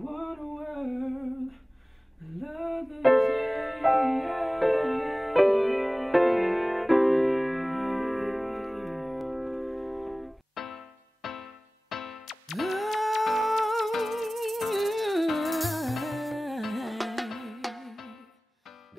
Het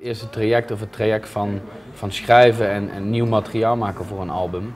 eerste traject of het traject van, van schrijven en, en nieuw materiaal maken voor een album,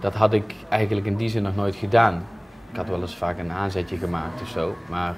dat had ik eigenlijk in die zin nog nooit gedaan. Ik had wel eens vaak een aanzetje gemaakt of zo, maar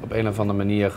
op een of andere manier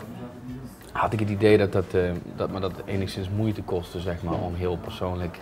had ik het idee dat, dat, eh, dat me dat enigszins moeite kostte, zeg maar, om heel persoonlijk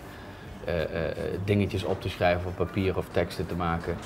eh, eh, dingetjes op te schrijven op papier of teksten te maken.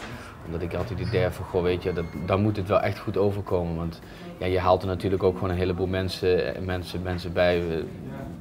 Omdat ik altijd het idee van, goh, weet je, dat, dan moet het wel echt goed overkomen. Want ja, je haalt er natuurlijk ook gewoon een heleboel mensen, mensen, mensen bij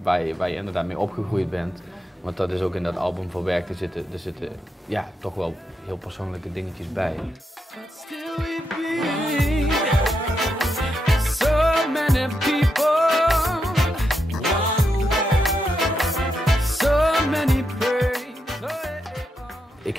waar, je, waar je inderdaad mee opgegroeid bent. Want dat is ook in dat album verwerkt. Er zitten, er zitten ja, toch wel heel persoonlijke dingetjes bij.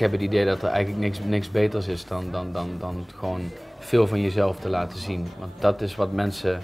Heb het idee dat er eigenlijk niks, niks beters is dan, dan, dan, dan gewoon veel van jezelf te laten zien. Want dat is wat mensen.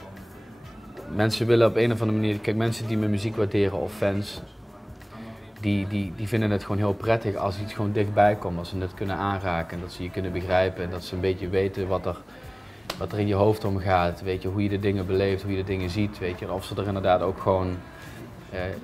Mensen willen op een of andere manier. Kijk, mensen die mijn muziek waarderen of fans. Die, die, die vinden het gewoon heel prettig als iets gewoon dichtbij komt. Als ze het kunnen aanraken en dat ze je kunnen begrijpen. En dat ze een beetje weten wat er, wat er in je hoofd omgaat. Weet je, hoe je de dingen beleeft, hoe je de dingen ziet. Weet je. Of ze er inderdaad ook gewoon. Eh, eh,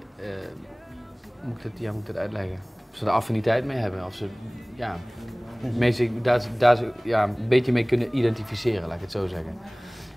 moet het, ja, moet ik het uitleggen? Ze er affiniteit mee hebben. Of ze ja, daar, daar ja, een beetje mee kunnen identificeren, laat ik het zo zeggen.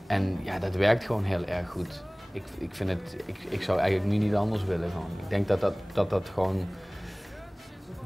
En ja, dat werkt gewoon heel erg goed. Ik, ik, vind het, ik, ik zou eigenlijk nu niet anders willen. Gewoon. Ik denk dat dat, dat, dat gewoon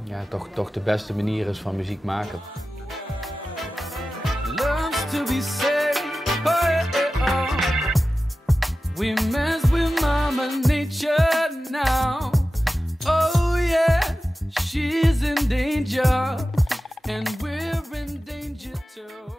ja, toch, toch de beste manier is van muziek maken. to be oh, oh. We danger and we're in danger too.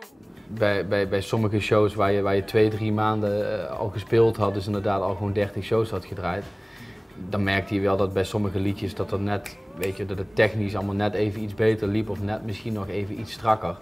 Bij, bij, bij sommige shows waar je, waar je twee, drie maanden uh, al gespeeld had, dus inderdaad al gewoon 30 shows had gedraaid, dan merkte je wel dat bij sommige liedjes dat er net, weet je, dat het technisch allemaal net even iets beter liep of net misschien nog even iets strakker.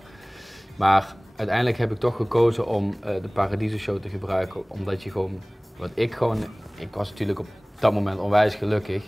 Maar uiteindelijk heb ik toch gekozen om uh, de Paradiso Show te gebruiken, omdat je gewoon, wat ik gewoon, ik was natuurlijk op dat moment onwijs gelukkig.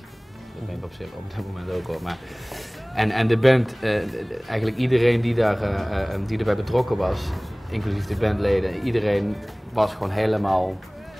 Dat ben ik op zich op dit moment ook al. Maar, en, en de band, uh, eigenlijk iedereen die, daar, uh, die erbij betrokken was, inclusief de bandleden, iedereen was gewoon helemaal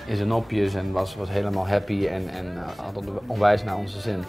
in zijn nopjes en was, was helemaal happy en, en had onwijs naar onze zin.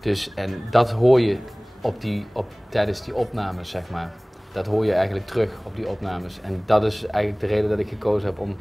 Dus, en dat hoor je op die, op, tijdens die opnames, zeg maar. Dat hoor je eigenlijk terug op die opnames. En dat is eigenlijk de reden dat ik gekozen heb om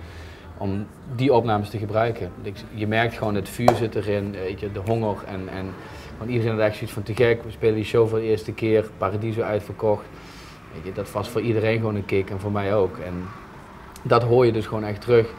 om die opnames te gebruiken. Je merkt gewoon het vuur zit erin, weet je, de honger en, en want iedereen had eigenlijk zoiets van te gek, we spelen die show voor de eerste keer, Paradiso uitverkocht. Weet je, dat was voor iedereen gewoon een kick en voor mij ook. En dat hoor je dus gewoon echt terug.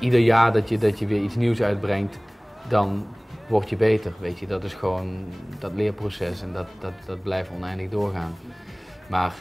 Ieder jaar dat je, dat je weer iets nieuws uitbrengt, dan word je beter. Weet je, dat is gewoon dat leerproces en dat, dat, dat blijft oneindig doorgaan. Maar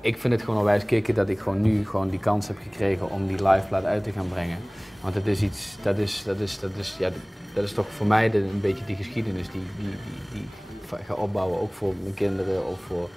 ik vind het gewoon wijs kicken dat ik gewoon nu gewoon die kans heb gekregen om die liveplaat uit te gaan brengen. Want het is iets, dat is, dat is, dat is, ja, dat is toch voor mij een beetje die geschiedenis die, die, die, die ga opbouwen, ook voor mijn kinderen of voor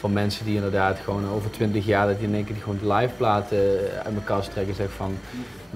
van mensen die inderdaad gewoon over twintig jaar dat die in één keer gewoon de liveplaten eh, uit elkaar trekken en zeggen van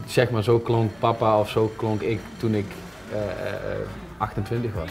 zeg maar zo klonk papa of zo klonk ik toen ik uh, uh, 28 was.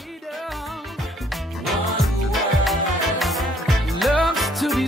to be